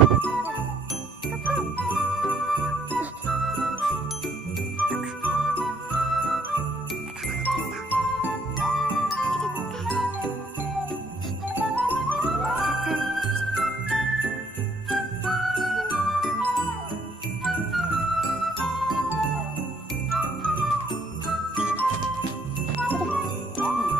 you.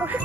好吃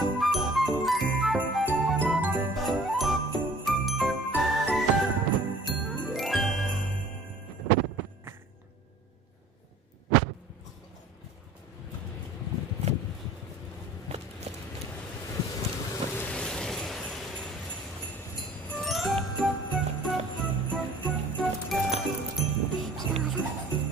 Música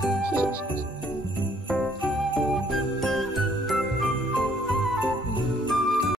谢谢，谢谢。